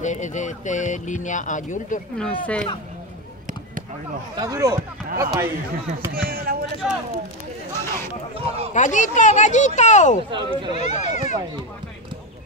de, de, este línea a Yuldur. No sé. Está duro. ¡Gallito, gallito!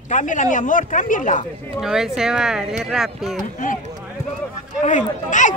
Cámbiala, mi amor, cámbiala. No, él se va, él es rápido. ¡Ay, ay!